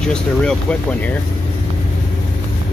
just a real quick one here.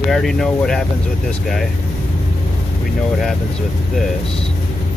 We already know what happens with this guy. We know what happens with this.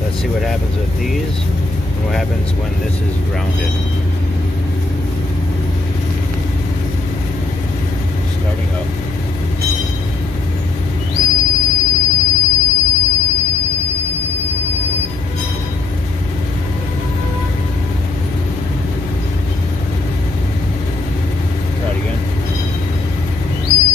Let's see what happens with these and what happens when this is grounded.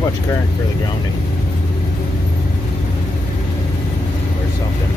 Much current for the grounding. Or something.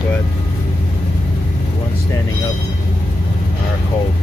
But the ones standing up are cold.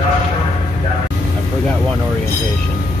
I forgot one orientation.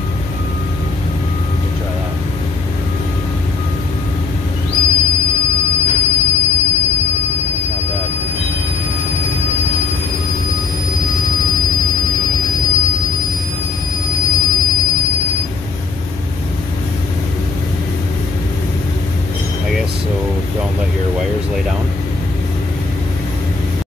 So don't let your wires lay down.